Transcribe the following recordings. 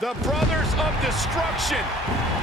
The Brothers of Destruction.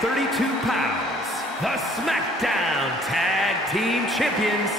632 pounds, the SmackDown Tag Team Champions,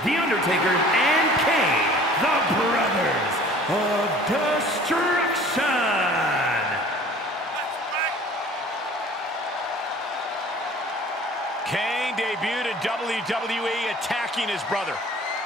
The Undertaker and Kane, the Brothers of Destruction. Kane debuted in WWE attacking his brother.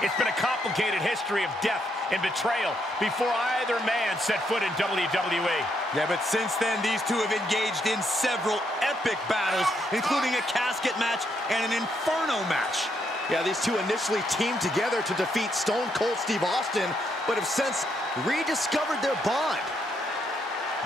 It's been a complicated history of death and betrayal before either man set foot in WWE. Yeah, but since then, these two have engaged in several epic battles, including a casket match and an Inferno match. Yeah, these two initially teamed together to defeat Stone Cold Steve Austin, but have since rediscovered their bond.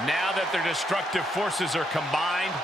Now that their destructive forces are combined,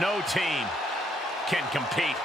no team can compete.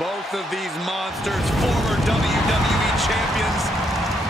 Both of these monsters, former WWE champions,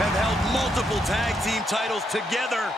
have held multiple tag team titles together.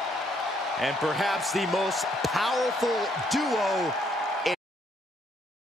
And perhaps the most powerful duo in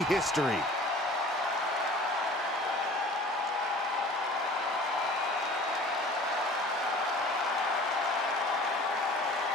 history.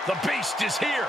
The Beast is here.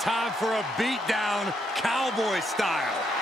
Time for a beatdown, cowboy style.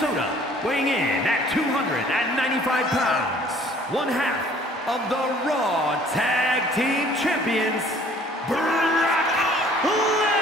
Minnesota, weighing in at 295 pounds, one half of the Raw Tag Team Champions, Brock Lesnar.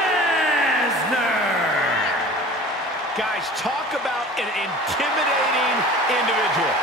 Guys, talk about an intimidating individual.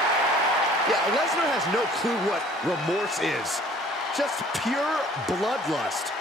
Yeah, Lesnar has no clue what remorse is. Just pure bloodlust.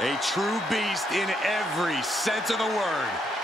A true beast in every sense of the word.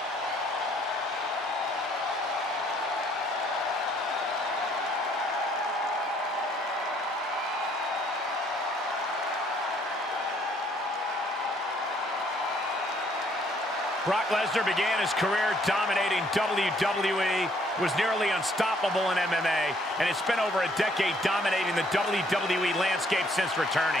Brock Lesnar began his career dominating WWE, was nearly unstoppable in MMA, and has spent over a decade dominating the WWE landscape since returning.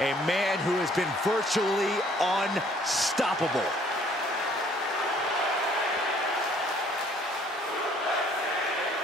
A man who has been virtually unstoppable.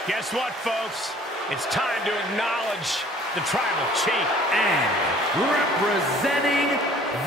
Guess what, folks? It's time to acknowledge the Tribal Chief. And representing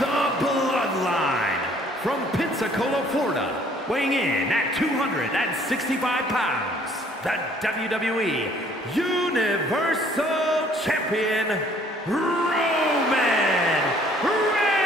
the Bloodline from Pensacola, Florida, weighing in at 265 pounds, the WWE Universal Champion, Roman Reigns.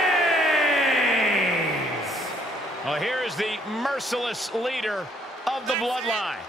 Well, here is the merciless leader of the Bloodline.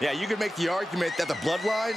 Yeah, you could make the argument that the Bloodline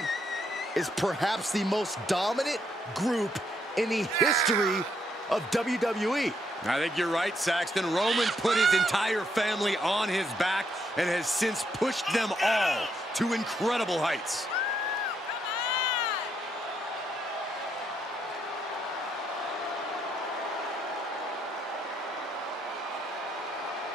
is perhaps the most dominant group in the history of WWE. I think you're right, Saxton. Roman put his entire family on his back and has since pushed them all to incredible heights.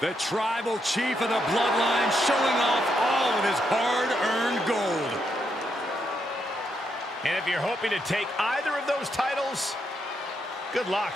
The tribal chief of the bloodline showing off all of his hard-earned gold. And if you're hoping to take either of those titles, good luck.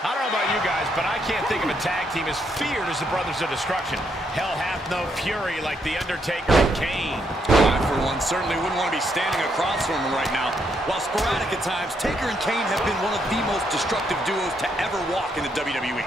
I don't know about you guys, but I can't think of a tag team as feared as the Brothers of Destruction. Hell hath no fury like The Undertaker and Kane. I, for one, certainly wouldn't want to be standing across from them right now. While sporadic at times, Taker and Kane have been one of the most destructive duos to ever walk in the WWE.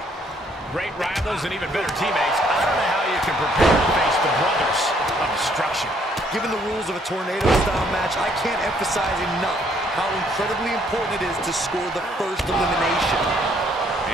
Great rivals and even better teammates. I don't know how you can prepare to face the Brothers of Destruction. Given the rules of a tornado-style match, I can't emphasize enough how incredibly important it is to score the first elimination.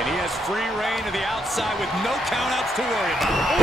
And he has free rein to the outside with no countouts to worry about.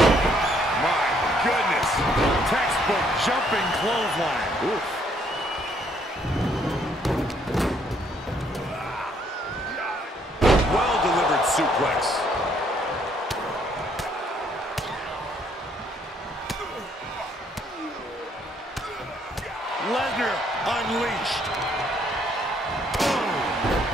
My goodness. Textbook jumping clothesline. Oof.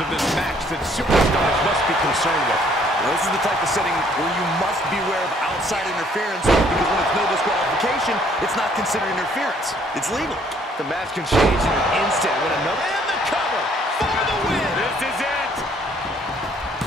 Of this match that superstars must be concerned with? Well, this is the type of setting where you must beware of outside interference because when it's no disqualification, it's not considered interference. It's legal. The match can change in an instant when another... And the cover for the win. This is it.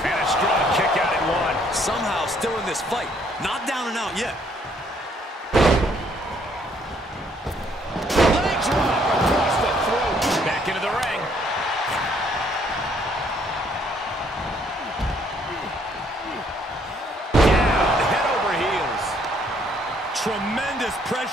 And a strong kick out at one. Somehow still in this fight. Not down and out yet.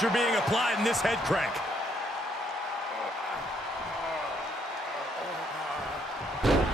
Pressure being applied in this head crank.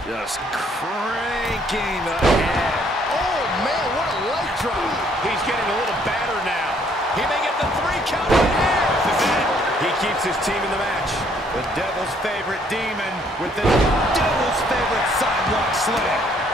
Just cranking the head. Oh, man, what a leg drop. He's getting a little battered now. He may get the three count right here. This is it. He keeps his team in the match. The devil's favorite demon with the devil's favorite sidewalk slam.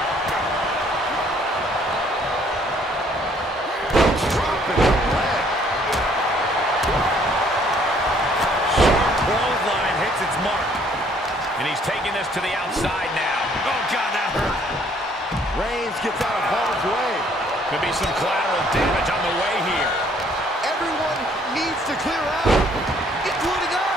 This to the outside now. Oh, God, that hurt. Reigns gets out of harm's way. Could be some collateral damage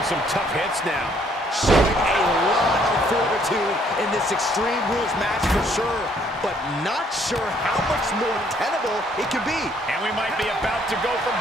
Absorbing some tough hits now. Showing a lot of fortitude in this Extreme Rules match for sure, but not sure how much more tenable it could be. And we might be about to go from...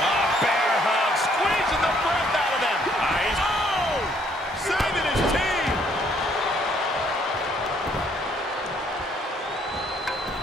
A bear hug, squeezing the breath out of them. Ah, he's- Oh! Saving his team.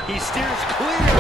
He steers clear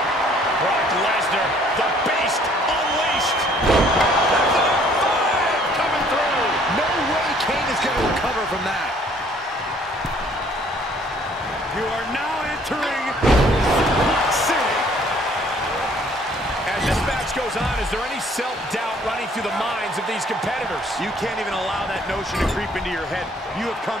there any self-doubt running through the minds of these competitors. You can't even allow that notion to creep into your head. You have come...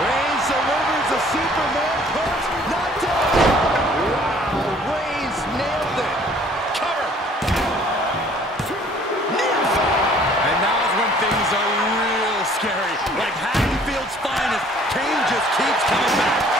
Reigns delivers a Superman punch. Not down. Wow, Reigns nailed it. Cover. And now's when things are real scary. Like Haddonfield's finest, Kane just keeps coming back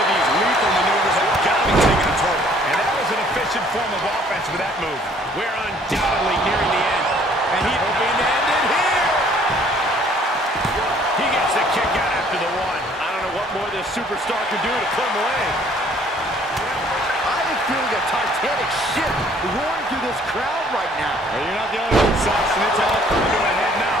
this crowd right now. Well, you're not the only one, Saxton. It's all coming to a head now.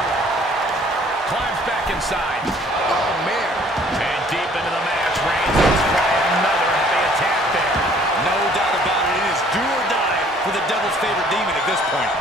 Climbs back inside. Oh, man. And deep into the match, Reigns has tried another heavy attack there. No doubt about it. It is do or die for the devil's favorite demon at this point.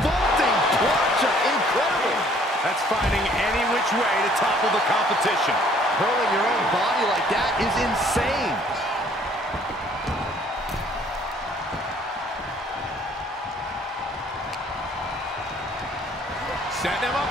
Vaulting plancha. Incredible. That's finding any which way to topple the competition. Hurling your own body like that is insane.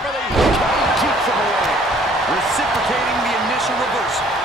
Kane keeps him away. Reciprocating the initial reversal.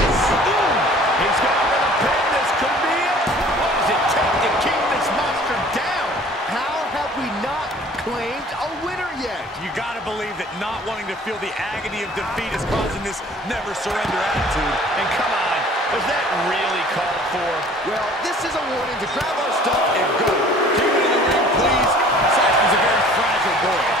Not wanting to feel the agony of defeat is causing this never surrender attitude. And come on, was that really called for? Well, this is a warning to grab our stuff and go. Keep it in the ring, please. Saxton's a very fragile boy.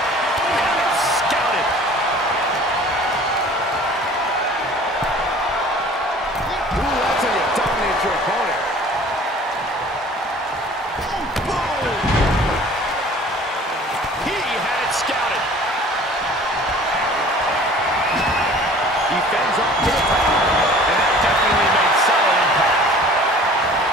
Your opponent.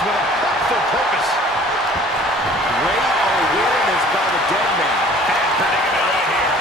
With a hurtful purpose. Great awareness by the dead man. And predicament right here.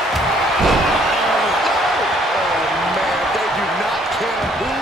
Oh, man, they do not care who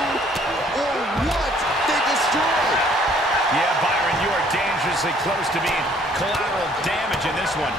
or what they destroy. Yeah, Byron, you are dangerously close to being collateral damage in this one.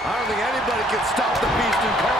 I don't think anybody can stop the beast incarnate. Throw,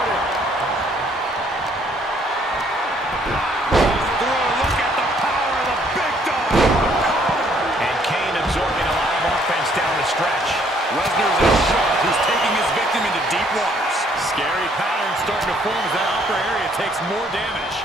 Lesnar's a shark who's taking his victim into deep waters. Scary pattern starting to form as that upper area takes more damage.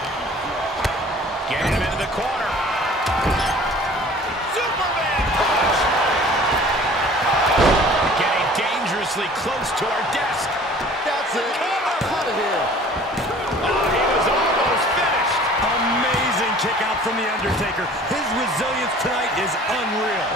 Getting him into the corner. Superman punch! Getting dangerously close to our desk. That's it. Out of here. Oh, he was almost finished. Amazing kick out from The Undertaker. His resilience tonight is unreal.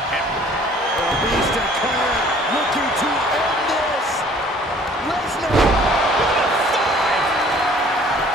The beast incarnate looking to end this. Lesnar.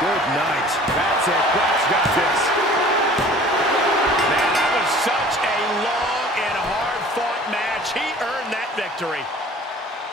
Good night. That's it. Brock's got this. Man, that was such a long and hard-fought match. He earned that victory.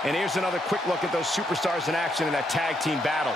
And here's another quick look at those superstars in action in that tag team battle.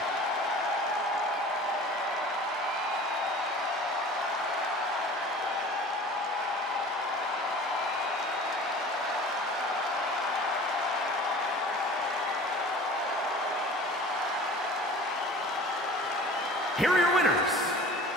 Here are your winners,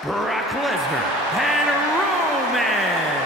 Brock Lesnar and Roman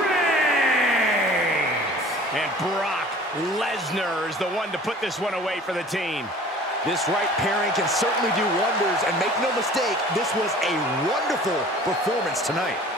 Reigns. And Brock Lesnar is the one to put this one away for the team. This right pairing can certainly do wonders, and make no mistake, this was a wonderful performance tonight.